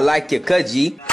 I like your kudgy.